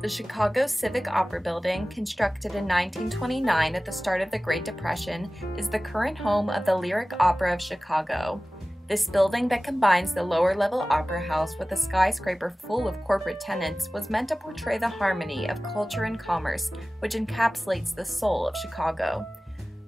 The Chicago Civic Opera Building, constructed in 1929 at the start of the Great Depression, is the current home of the Lyric Opera of Chicago. This building that combines the lower level opera house with a skyscraper full of corporate tenants was meant to portray the harmony of culture and commerce, which encapsulates the soul of Chicago.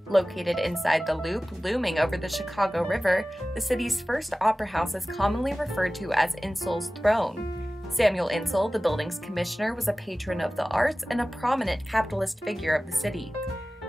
Located inside the Loop, looming over the Chicago River, the city's first opera house is commonly referred to as Insull's Throne. Samuel Insull, the building's commissioner, was a patron of the arts and a prominent capitalist figure of the city.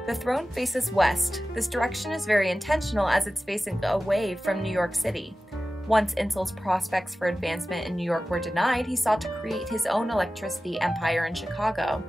The throne faces west. This direction is very intentional as it's facing away from New York City. Once Insull's prospects for advancement in New York were denied, he sought to create his own electricity empire in Chicago.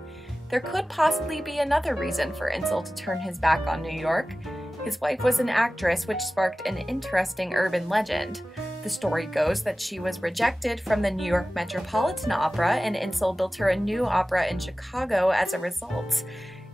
There could possibly be another reason for Insull to turn his back on New York. His wife was an actress, which sparked an interesting urban legend. The story goes that she was rejected from the New York Metropolitan Opera, and Insull built her a new opera in Chicago as a result.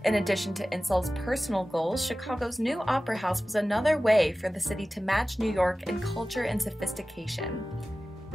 In addition to Insull's personal goals, Chicago's new opera house was another way for the city to match New York in culture and sophistication.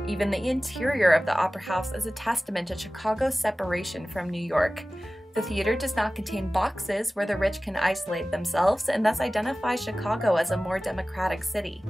Even the interior of the opera house is a testament to Chicago's separation from New York. The theater does not contain boxes where the rich can isolate themselves and thus identify Chicago as a more democratic city.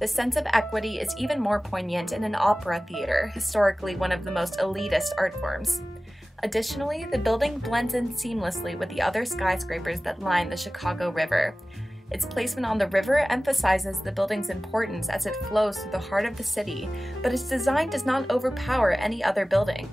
The sense of equity is even more poignant in an opera theater, historically one of the most elitist art forms. Additionally, the building blends in seamlessly with the other skyscrapers that line the Chicago River. Its placement on the river emphasizes the building's importance as it flows through the heart of the city, but its design does not overpower any other building.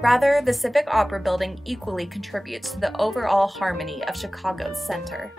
Rather, the Civic Opera Building equally contributes to the overall harmony of Chicago's center.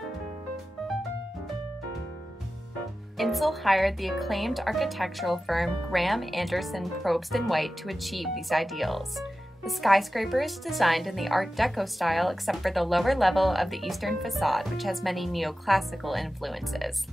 Insull hired the acclaimed architectural firm Graham Anderson Probst and White to achieve these ideals. The skyscraper is designed in the Art Deco style except for the lower level of the eastern facade, which has many neoclassical influences.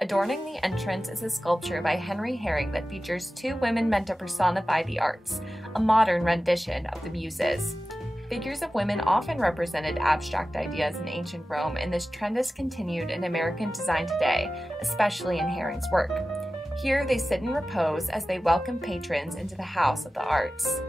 Adorning the entrance is a sculpture by Henry Hering that features two women meant to personify the arts, a modern rendition of the Muses. Figures of women often represented abstract ideas in ancient Rome, and this trend has continued in American design today, especially in Hering's work. Here, they sit in repose as they welcome patrons into the House of the Arts.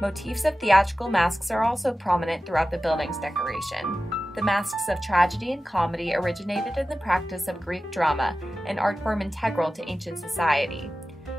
Motifs of theatrical masks are also prominent throughout the building's decoration. The masks of tragedy and comedy originated in the practice of Greek drama, an art form integral to ancient society.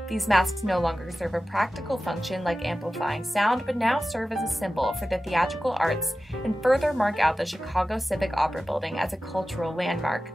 These masks no longer serve a practical function like amplifying sound, but now serve as a symbol for the theatrical arts and further mark out the Chicago Civic Opera Building as a cultural landmark.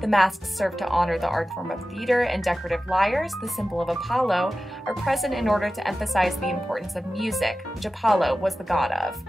The masks serve to honor the art form of theater, and decorative lyres, the symbol of Apollo, are present in order to emphasize the importance of music, which Apollo was the god of.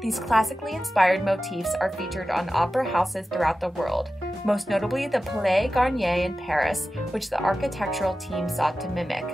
These classically inspired motifs are featured on opera houses throughout the world, most notably the Palais Garnier in Paris, which the architectural team sought to mimic.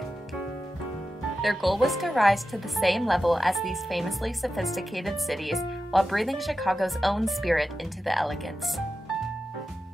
Their goal was to rise to the same level as these famously sophisticated cities while breathing Chicago's own spirit into the elegance.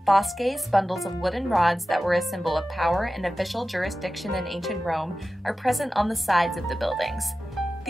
Fasces, bundles of wooden rods that were a symbol of power and official jurisdiction in ancient Rome, are present on the sides of the buildings.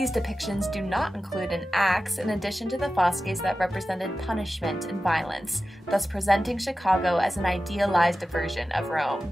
These depictions do not include an axe in addition to the fasces that represented punishment and violence, thus presenting Chicago as an idealized version of Rome.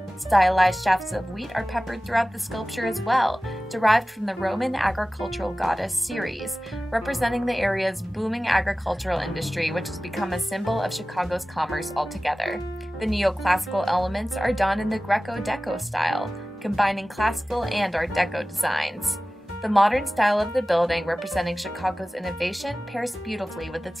Stylized shafts of wheat are peppered throughout the sculpture as well, derived from the Roman agricultural goddess Ceres, representing the area's booming agricultural industry, which has become a symbol of Chicago's commerce altogether. The neoclassical elements are done in the Greco Deco style, combining classical and Art Deco designs. The modern style of the building, representing Chicago's innovation, pairs beautifully with its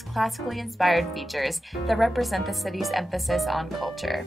classically inspired features that represent the city's emphasis on culture.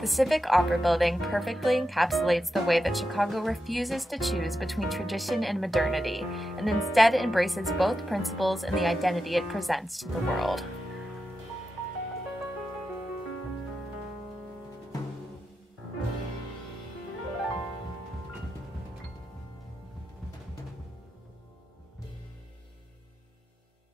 The Civic Opera Building perfectly encapsulates the way that Chicago refuses to choose between tradition and modernity, and instead embraces both principles and the identity it presents to the world.